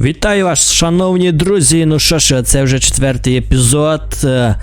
Вітаю вас, шановні друзі. Ну що ж, це вже четвертий епізод. Е,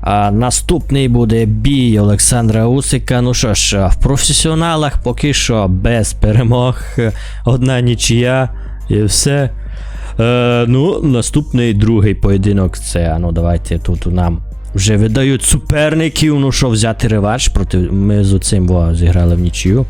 А наступний буде бій Олександра Усика. Ну що ж, в професіоналах поки що без перемог. Одна нічия і все. Е, ну, наступний другий поєдинок. Це, ну давайте тут нам вже видають суперників. Ну що, взяти реванш проти. Ми з оцим во, зіграли в нічию.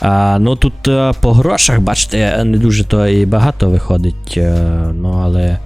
А, ну тут е, по грошах, бачите, не дуже то і багато виходить. е, ну але.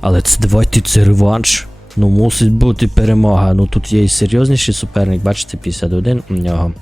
Але це давайте це реванш. Ну, мусить бути перемога. Ну тут є і серйозніший суперник, бачите, 51 у нього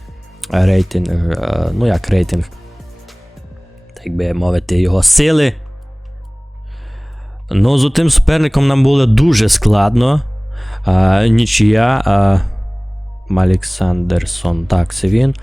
рейтинг. е, ну як рейтинг. Так би мовити, його сили. Ну, з тим суперником нам було дуже складно. А, нічия. А, Малександерсон, так, це він.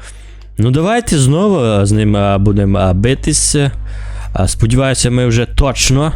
Ну, давайте знову з ним будемо битися. Сподіваюся, ми вже точно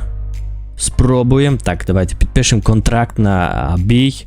спробуємо. Так, давайте підпишемо контракт на бій.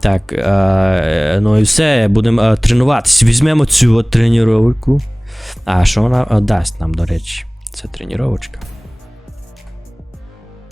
Так, ну і все, будемо тренуватися. Візьмемо цю от. А що вона дасть нам, до речі? Це тренувачка.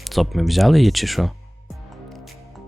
Стоп, ми взяли її чи що?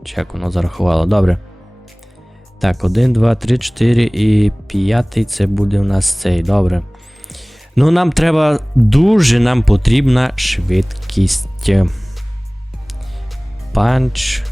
Чи як воно зарахувало? Добре. Так, 1, 2, 3, 4 і п'ятий це буде у нас цей. Добре. Ну, нам треба дуже нам потрібна швидкість. Панч.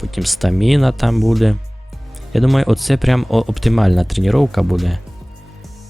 Потім стаміна там буде. Я думаю, оце прям оптимальна тренування буде.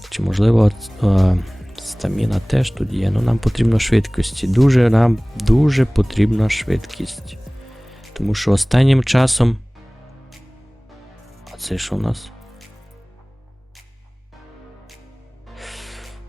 Чи можливо стаміна теж тут є. Ну нам потрібно швидкості. Дуже нам дуже потрібна швидкість. Тому що останнім часом. Це що у нас?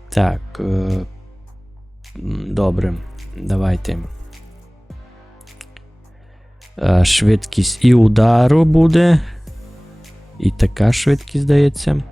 Так. Е, добре. Давайте. Е, швидкість і удару буде. І така швидкість здається.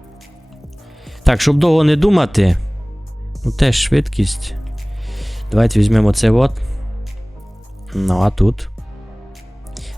Так, щоб довго не думати. Ну, теж швидкість. Давайте візьмемо це от. Ну, а тут.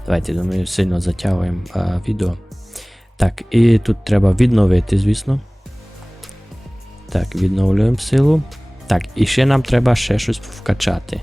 Давайте, думаю, сильно затягуємо а, відео. Так, і тут треба відновити, звісно. Так, відновлюємо силу. Так, і ще нам треба ще щось вкачати.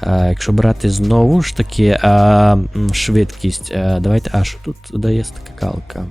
А, якщо брати знову ж таки а, швидкість. А, давайте. А, що тут дає скакалка?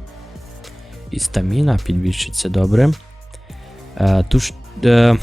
І стаміна підвищиться, добре. А, тут ж, е,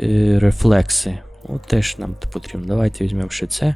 е, рефлекси. От теж нам потрібно. Давайте візьмемо ще це.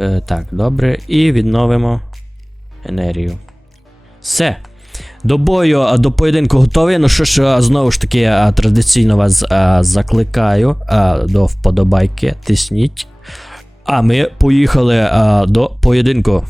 Е, так, добре. І відновимо енергію. Все. До бою, до поєдинку готові. Ну що ж, знову ж таки, традиційно вас а, закликаю а, до вподобайки. Тисніть. А ми поїхали а, до поєдинку.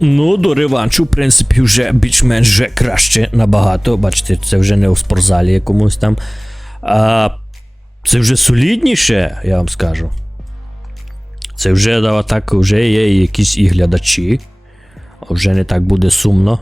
Ну, до реваншу, в принципі, вже більш-менш вже краще набагато. Бачите, це вже не у спортзалі якомусь там. А, це вже солідніше, я вам скажу. Це вже так, вже є якісь і глядачі. Вже не так буде сумно.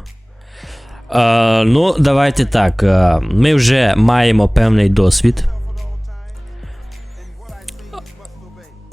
А, ну, давайте так. Ми вже маємо певний досвід.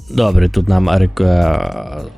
Добре, тут нам Арик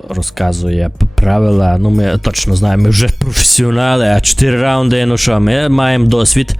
розказує правила. Ну, ми точно знаємо, ми вже професіонали, а 4 раунди, ну що, ми маємо досвід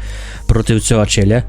проти цього челя.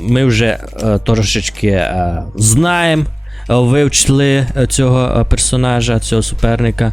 Ми вже е, трошечки е, знаємо, е, вивчили е, цього е, персонажа, цього суперника.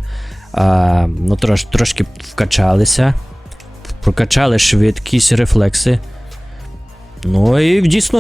Е, Ну, трош, трошки вкачалися, прокачали швидкість, рефлекси. Ну і дійсно,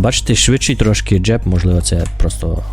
бачите, швидший трошки джеб, можливо, це просто.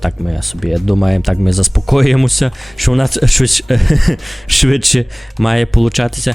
Так ми собі думаємо, так ми заспокоїмося, що у нас щось швидше має получатися.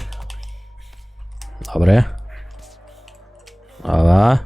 Добре. Ага.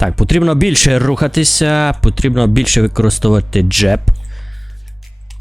Так, потрібно більше рухатися, потрібно більше використовувати джеб.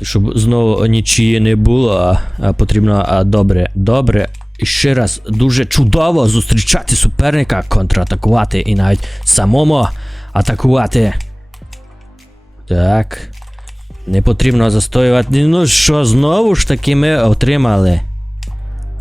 Щоб знову нічиї не було, а, потрібно а, добре, добре. І ще раз дуже чудово зустрічати суперника, контратакувати і навіть самому атакувати. Так. Не потрібно застоювати. Ну що, знову ж таки ми отримали.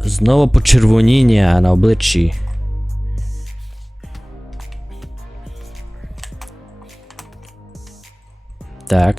Знову почервоніння на обличчі. Так.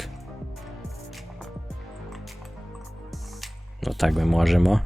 Ну так ми можемо.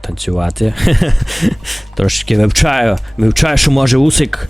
танцювати. Трошечки вивчаю. Вивчаю, що може усик.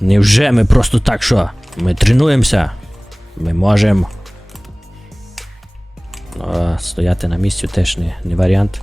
Невже ми просто так що? Ми тренуємося. Ми можемо. Стояти на місці теж не, не варіант.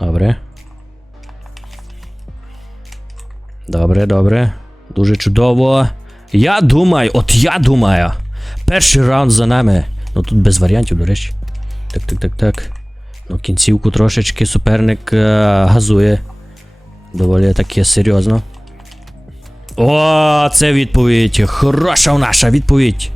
Добре. Добре, добре. Дуже чудово. Я думаю, от я думаю. Перший раунд за нами. Ну тут без варіантів, до речі. Так, так, так, так. Ну, кінцівку трошечки суперник е, газує. Доволі таке серйозно. О, це відповідь. Хороша наша відповідь.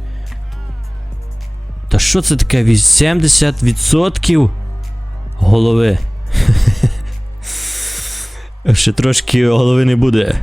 Та що це таке? 80% голови. Ще трошки голови не буде.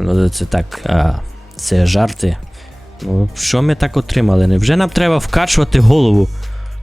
Ну, це так, а, це жарти. Ну, що ми так отримали? Невже нам треба вкачувати голову,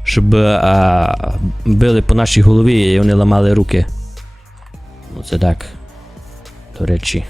щоб а, били по нашій голові і вони ламали руки? Ну, це так. До речі.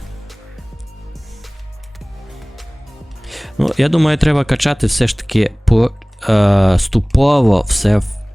Ну, я думаю, треба качати все ж таки поступово все в- все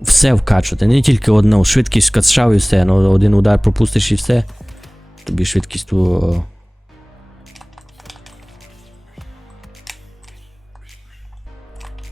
вкачувати. Не тільки одну швидкість качав і все. Ну, один удар пропустиш і все. Тобі швидкість ту.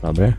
Добре.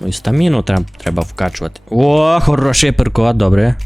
Ну і стаміну треба, треба вкачувати. О, хороший перкот, добре.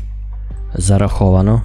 Зараховано.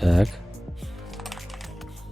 Так.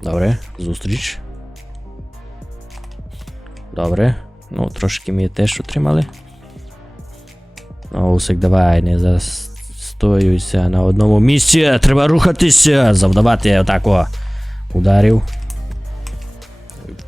Добре, зустріч. Добре. Ну, трошки ми теж отримали. Усик, давай, не застоюйся на одному місці. Треба рухатися. Завдавати отако ударів.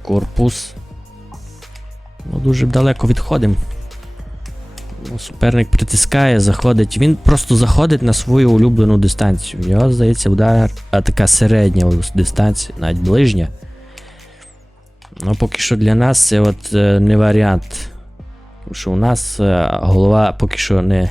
Корпус. Ну, дуже далеко відходимо. Суперник притискає, заходить. Він просто заходить на свою улюблену дистанцію. В нього, здається, удар а така середня дистанція, навіть ближня. Ну, поки що для нас це от е, не варіант. Тому що у нас е, голова поки що не.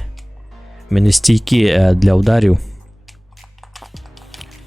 Ми не стійкі е, для ударів.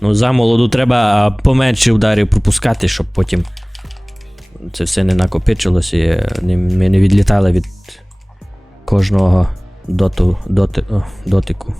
Ну, за молоду треба поменше ударів пропускати, щоб потім це все не накопичилося і ми не відлітали від кожного доту, доти, дотику.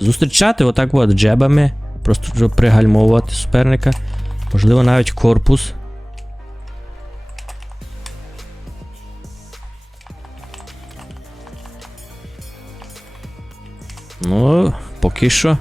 Зустрічати отак от джебами, просто пригальмовувати суперника. Можливо, навіть корпус. Ну, поки що.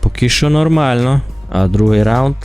Поки що нормально. А другий раунд.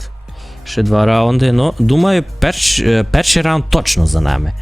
Ще два раунди. Ну, думаю, перш, е, перший раунд точно за нами.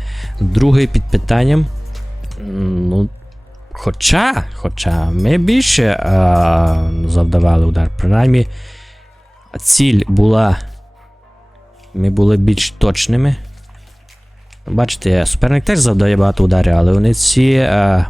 Другий під питанням. Ну. Хоча, хоча ми більше а, завдавали удар. Принаймні, ціль була. Ми були більш точними. Бачите, суперник теж завдає багато ударів, але вони ці а,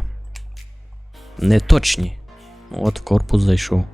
не точні. От корпус зайшов.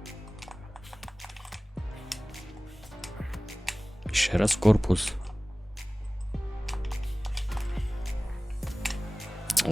Ще раз корпус.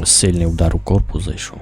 Сильний удар у корпус зайшов.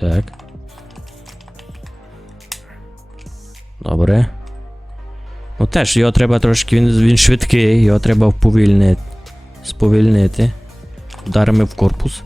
Так. Добре. Ну теж його треба трошки, він, він швидкий, його треба вповільнити. Сповільнити. Ударами в корпус.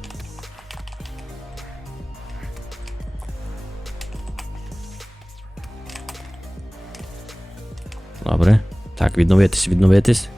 Добре. Так, відновитись, відновитись.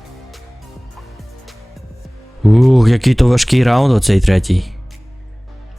Ух, який то важкий раунд оцей третій.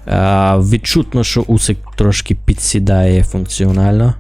А, відчутно, що Усик трошки підсідає функціонально.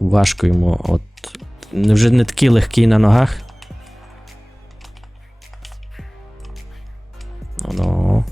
Важко йому, от. Вже не такий легкий на ногах. Ну.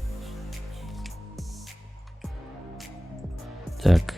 Так.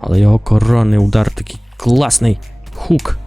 Але його коронний удар такий класний. Хук.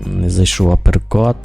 Не зайшов аперкот.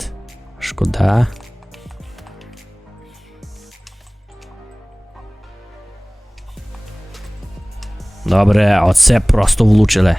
Шкода. Добре, оце просто влучили.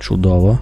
Чудово.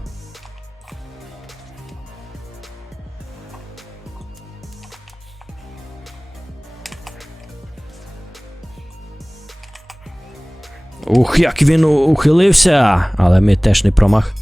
Ух, як він ухилився! Але ми теж не промах.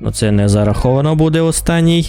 Ну, це не зараховано буде останній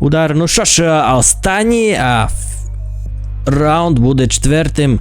удар. Ну що ж, останній а, раунд буде четвертим.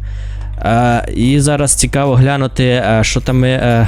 А, і зараз цікаво глянути, а, що там ми. А,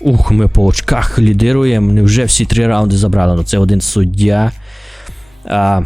ух, ми по очках лідируємо. Невже всі три раунди забрали? Ну, це один суддя. А,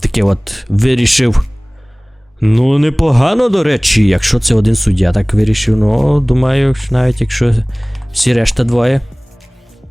таке от вирішив. Ну, непогано, до речі, якщо це один суддя так вирішив. Ну, думаю, навіть якщо всі решта двоє.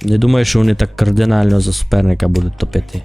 Не думаю, що вони так кардинально за суперника будуть топити.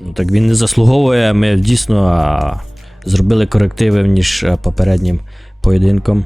Ну так він не заслуговує. Ми дійсно а, зробили корективи ніж а, попереднім поєдинком.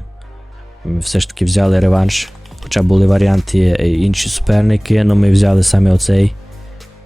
Ми все ж таки взяли реванш. Хоча були варіанти е, інші суперники, але ми взяли саме оцей.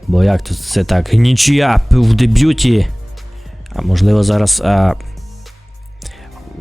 Бо як тут це так? Нічия в дебюті. Можливо зараз а,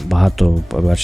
багато,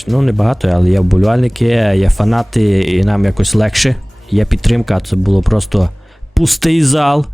ну не багато, але є вболівальники, є фанати, і нам якось легше. Є підтримка, це було просто пустий зал.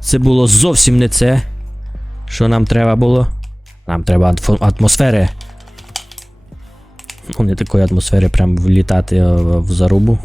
Це було зовсім не це, що нам треба було. Нам треба атмосфери. Ну, не такої атмосфери, прям влітати е, в зарубу.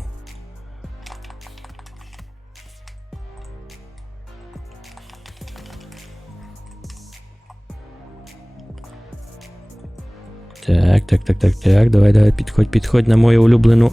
Так, так, так, так, так. Давай, давай, підходь, підходь на мою улюблену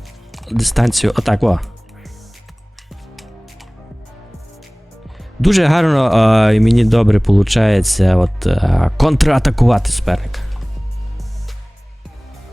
дистанцію. Отак, о. Дуже гарно а, і мені добре виходить от, а, контратакувати суперника.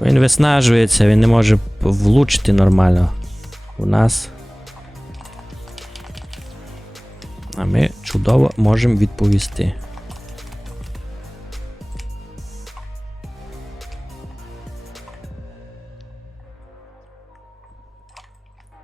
Він виснажується, він не може влучити нормально у нас. А ми чудово можемо відповісти.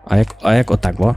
А як, а як отак, во?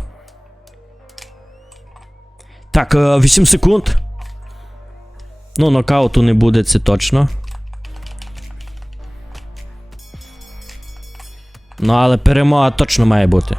Так, е, 8 секунд. Ну, нокауту не буде, це точно. Ну, але перемога точно має бути.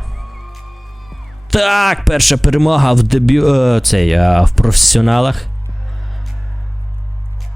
Так, перша перемога в дебю. Е, цей, е, в професіоналах.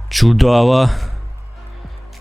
Чудово.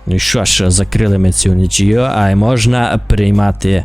Ну що ж, закрили ми цю нічию, а й можна приймати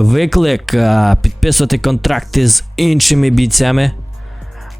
виклик, підписувати контракти з іншими бійцями.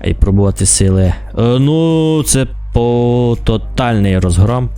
І пробувати сили. Е, ну, це по тотальний розгром.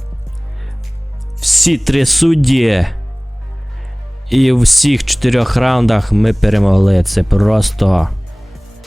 Всі три судді. І в всіх чотирьох раундах ми перемогли. Це просто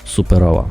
суперово.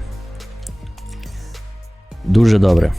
Дуже добре.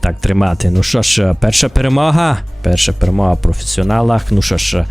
Так, тримати. Ну що ж, перша перемога. Перша перемога в професіоналах. Ну що ж,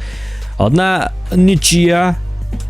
одна нічия.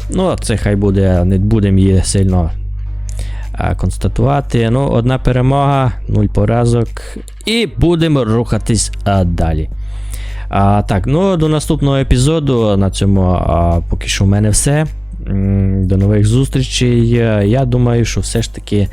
Ну, це хай буде, не будемо її сильно а, констатувати. Ну, одна перемога, нуль поразок. І будемо рухатись а, далі. А, так, ну до наступного епізоду. На цьому а, поки що в мене все. До нових зустрічей. Я думаю, що все ж таки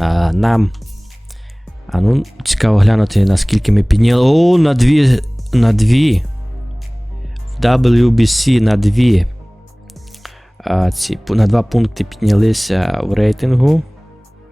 а, нам. А ну, цікаво глянути, наскільки ми підняли. О, на дві. На дві. WBC на дві. А, ці, на два пункти піднялися в рейтингу.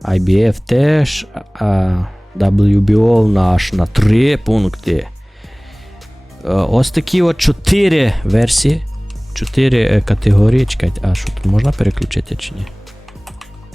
IBF теж. А, WBO наш на 3 пункти. Е, Ось такі от 4 версії. 4 категорії. Чекайте, а що тут можна переключити чи ні?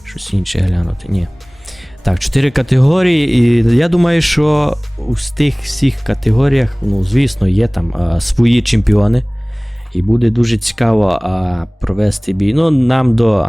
Щось інше глянути. Ні. Так, 4 категорії, і я думаю, що у тих всіх категоріях, ну, звісно, є там а, свої чемпіони. І буде дуже цікаво а, провести бій. Ну, нам до,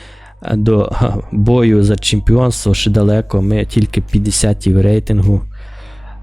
до бою за чемпіонство ще далеко. Ми тільки 50 в рейтингу.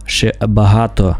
Ще багато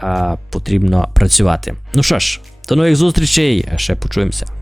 а, потрібно працювати. Ну що ж, до нових зустрічей, ще почуємося.